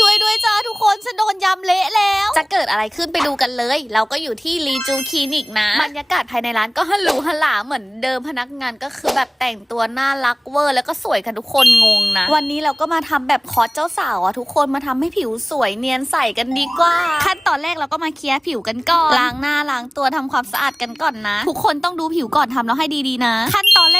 ช่วยด้วยจ้าทุกคนฉันโดนยำเละแล้ว จะเกิดอะไรขึ้นไปดูกันเลย เราก็อยู่ที่รีจูคลินิกนะ บรรยากาศภายในร้านก็ฮัลโหลฮัลหลาเหมือนเดิมพนักงานก็คือแบบแต่งตัวน่ารักเวอร์ แล้วก็สวยกันทุกคนงงนะ วันนี้เราก็มาทำแบบคอร์สเจ้าสาวอะทุกคนมาทำให้ผิวสวยเนียนใสกันดีกว่า ขั้นตอนแรกเราก็มาเคลียร์ผิวกันก่อนล้างหน้าล้างตัวทำความสะอาดกันก่อนนะ ทุกคนต้องดูผิวก่อนทำแล้วให้ดีๆนะ ขั้นตอนแร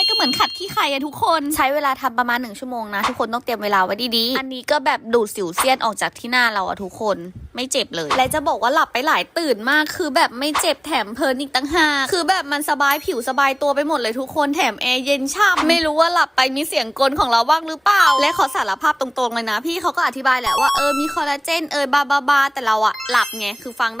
กก็เหมือนขัดขี้ใครอะทุกคนใช้เวลาทำประมาณหนึ่งชั่วโมงนะทุกคนต้องเตรียมเวลาไว้ดีๆอันนี้ก็แบบดูดสิวเซียนออกออกจากที่หน้าเราอะทุกคนไม่เจ็บเลย และจะบอกว่าหลับไปหลายตื่นมากคือแบบไม่เจ็บแถมเพลินอีกตั้งหากคือแบบมันสบายผิวสบายตัวไปหมดเลยทุกคนแถมแอร์เย็นช่ำไม่รู้ว่าหลับไปมีเสียงกลของเราบ้างหรือเปล่า และขอสารภาพตรงๆเลยนะ พี่เขาก็อธิบายแหละว่าเออมีคอลลาเจนเออบาบาบาแต่เราอะหลับไงคือฟังไ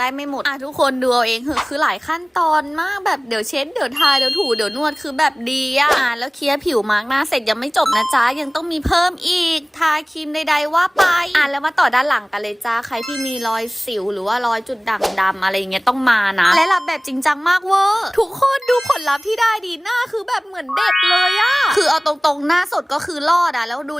ด้ไม่หมดอะทุกคนดูเอาเองเหอะคือหลายขั้นตอนมากแบบเดี๋ยวเช็ดเดี๋ยวทาเดี๋ยวถูเดี๋ยวนวดคือแบบดีอะอะแล้วเคลียร์ผิวมาร์กหน้าเสร็จยังไม่จบนะจ๊ะยังต้องมีเพิ่มอีกทาครีมใดๆว่าไปอะแล้วมาต่อด้านหลังกันเลยจ้าใครที่มีรอยสิวหรือว่ารอยจุดด่างดำอะไรอย่างเงี้ยต้องมานะ และหลับแบบจริงจังมากเวอร์ทุกคนดูผลลัพธ์ที่ได้ดีหน้าคือแบบเหมือนเด็กเลยอะคือเอาตรงๆหน้าสดก็คือรอดอะแล้วดู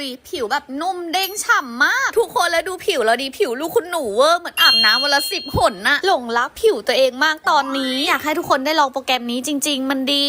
ดิผิวแบบนุ่มเด้งฉ่ำมาก ทุกคนแล้วดูผิวเราดีผิวลูกคุณหนูเวอร์เหมือนอาบน้ำวันละสิบหนน่ะหลงรักผิวตัวเองมากตอนนี้ อยากให้ทุกคนได้ลองโปรแกรมนี้จริง ๆ มันดี